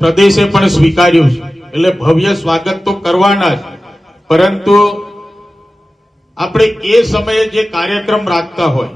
પ્રદેશે પણ સ્વીકાર્યું છે. એટલે ભવ્ય સ્વાગત તો કરવાના જ પરંતુ આપણે એ સમયે જે કાર્યક્રમ રાખતા હોય,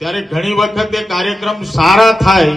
ત્યારે ઘણી વખત એ કાર્યક્રમ સારા થાય,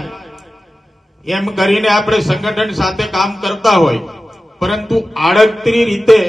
એમ કરીને આપણે સંગઠન સાથે કામ કરતા હોય, પરંતુ આડકતરી રીતે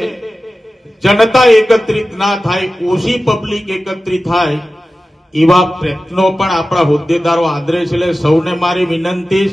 જનતા એકત્રિત ના થાય, ઓછી પબ્લિક એકત્રિત થાય, એવા પ્રયત્નો પણ આપણા હોદ્દેદારો આદરે છે. એટલે સૌને મારી વિનંતી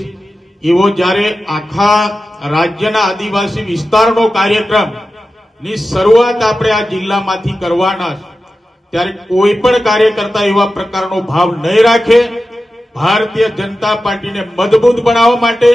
એવો જ્યારે આખા રાજ્યના આદિવાસી વિસ્તારનો કાર્યક્રમની શરૂઆત આપણે આ જિલ્લામાંથી કરવાના ત્યારે કોઈ પણ કાર્યકર્તા એવા પ્રકારનો ભાવ નહીં રાખે. ભારતીય જનતા પાર્ટીને મજબૂત બનાવવા માટે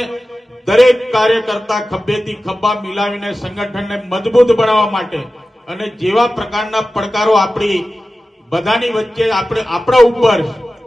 દરેક કાર્યકર્તા ખભેથી ખભા મિલાવીને સંગઠનને મજબૂત બનાવવા માટે અને જેવા પ્રકારના પડકારો આપણી બધાની વચ્ચે આપણે આપણા ઉપર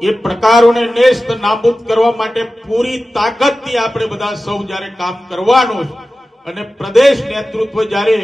એ પ્રકારોને નેસ્ત નાબૂદ કરવા માટે પૂરી તાકાતથી આપણે બધા સૌ જ્યારે કામ કરવાનું છે અને પ્રદેશ નેતૃત્વ જ્યારે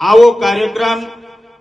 આવો કાર્યક્રમ,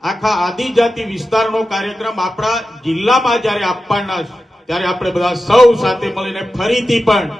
આખા આદિજાતિ વિસ્તારનો કાર્યક્રમ આપણા જિલ્લામાં જ્યારે આપવાના છે, ત્યારે આપણે બધા સૌ સાથે મળીને ફરીથી પણ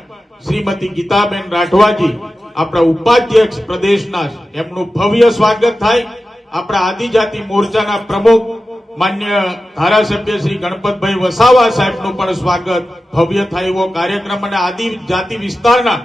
શ્રીમતી ગીતાબેન રાઠવાજી, આપણા ઉપાધ્યક્ષ પ્રદેશના. એમનું ભવ્ય સ્વાગત થાય આપણા આદિજાતિ મોરચાના પ્રમુખ માન્ય ધારાસભ્ય શ્રી ગણપતભાઈ વસાવા સાહેબનું પણ સ્વાગત. ભવ્ય થાય એવો કાર્યક્રમ અને આદિજાતિ વિસ્તારના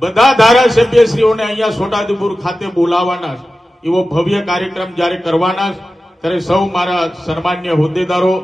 બધા ધારાસભ્ય શ્રીઓને અહીંયા છોટાઉદેપુર ખાતે બોલાવાના એવો ભવ્ય કાર્યક્રમ જ્યારે કરવાના ત્યારે સૌ મારા સન્માન્ય હોદ્દેદારો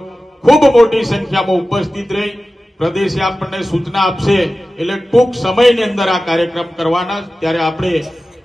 ખૂબ મોટી સંખ્યામાં ઉપસ્થિત રહી. પ્રદેશે આપણને સૂચના આપશે, એટલે ટૂંક સમયની અંદર આ કાર્યક્રમ કરવાના ત્યારે આપણે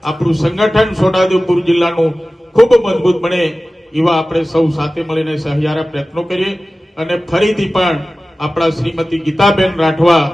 આપણું સંગઠન છોટાઉદેપુર જિલ્લાનું ખૂબ મજબૂત બને. એવા આપણે સૌ સાથે મળીને સહિયારા પ્રયત્નો કરીએ અને ફરીથી પણ આપણા શ્રીમતી ગીતાબેન રાઠવા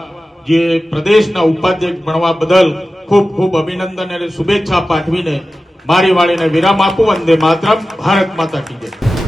જે પ્રદેશના ઉપાધ્યક્ષ બનવા બદલ ખૂબ ખૂબ અભિનંદન અને શુભેચ્છા પાઠવીને મારી વાળીને વિરામ આપું. વંદે માતરમ. ભારત માતા કી જય.